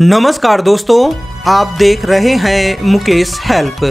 नमस्कार दोस्तों, आप देख रहे हैं मुकेश हेल्प।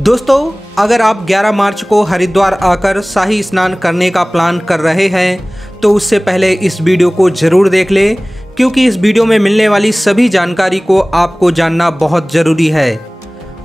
दोस्तों, अगर आप 11 मार्च को हरिद्वार आकर शाही स्नान करने का प्लान कर रहे हैं तो उससे पहले इस वीडियो को ज़रूर देख लें, क्योंकि इस वीडियो में मिलने वाली सभी जानकारी को आपको जानना बहुत ज़रूरी है।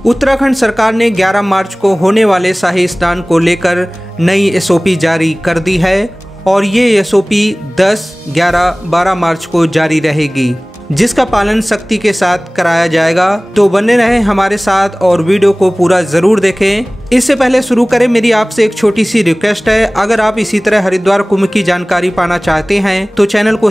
उत्तराखंड सरकार ने 11 मार्च को होने वाले शाही स्नान को लेकर नई एसओपी जारी कर दी है और ये एसओपी 10, 11, 12 मार्च को जारी रहेगी जिसका पालन सख्ती के साथ कराया जाएगा। तो बने रहें हमारे साथ और वीडियो को पूरा ज़रूर देखें। इससे पहले शुरू करें मेरी आपसे एक छोटी सी रिक्वेस्ट है। अगर आप इसी तरह हरिद्वार कुंभ की जानकारी पाना चाहते हैं तो चैनल को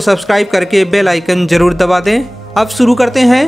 सब्सक्राइब करके बेल आइकन ज़रूर दबा दें। अब शुरू करते हैं।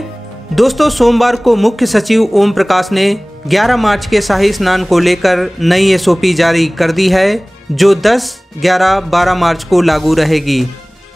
दोस्तों सोमवार को मुख्य सचिव ओम प्रकाश ने 11 मार्च के शाही स्नान को लेकर नई एसओपी जारी कर दी है जो 10, 11, 12 मार्च को लागू रहेगी।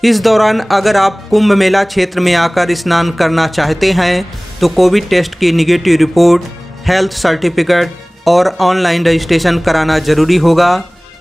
इस दौरान अगर आप कुंभ मेला क्षेत्र में आकर स्नान करना चाहते हैं तो कोविड टेस्ट की निगेटिव रिपोर्ट हेल्थ सर्टिफिकेट और ऑनलाइन रजिस्ट्रेशन कराना ज़रूरी होगा।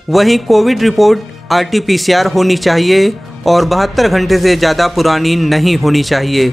वहीं कोविड रिपोर्ट आरटीपीसीआर होनी चाहिए और बहत्तर घंटे से ज़्यादा पुरानी नहीं होनी चाहिए।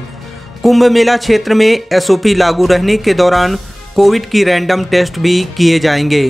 कुंभ मेला क्षेत्र में एसओपी लागू रहने के दौरान कोविड की रैंडम टेस्ट भी किए जाएँगे।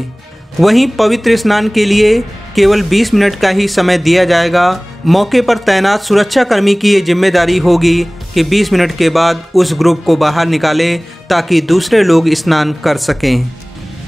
वहीं पवित्र स्नान के लिए केवल 20 मिनट का ही समय दिया जाएगा। मौके पर तैनात सुरक्षाकर्मी की ये ज़िम्मेदारी होगी कि 20 मिनट के बाद उस ग्रुप को बाहर निकालें ताकि दूसरे लोग स्नान कर सकें।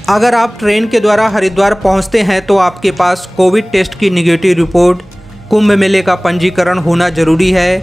अगर आप ट्रेन के द्वारा हरिद्वार पहुँचते हैं तो आपके पास कोविड टेस्ट की निगेटिव रिपोर्ट, कुंभ मेले का पंजीकरण होना ज़रूरी है,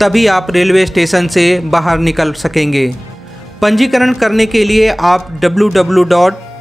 तभी आप रेलवे स्टेशन से बाहर निकल सकेंगे। पंजीकरण करने के लिए आप W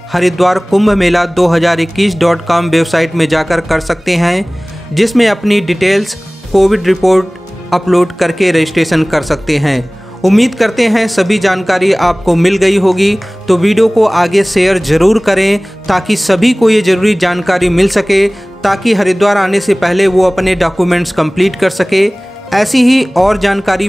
Haridwar Kumbh Mela 2021 dot com website में जाकर कर सकते हैं, जिसमें अपनी डिटेल्स, कोविड रिपोर्ट अपलोड करके रजिस्ट्रेशन कर सकते हैं। उम्मीद करते हैं सभी जानकारी आपको मिल गई होगी तो वीडियो को आगे शेयर ज़रूर करें, ताकि सभी को ये ज़रूरी जानकारी मिल सके, ताकि हरिद्वार आने से पहले वो अपने डॉक्यूमेंट्स कंप्लीट कर सके। ऐसी ही और जानकारी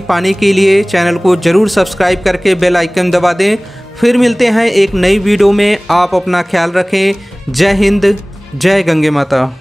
पाने के लिए चैनल को ज़रूर सब्सक्राइब करके बेल आइकन दबा दें फिर मिलते हैं एक नई वीडियो में। आप अपना ख्याल रखें। जय हिंद, जय गंगे माता।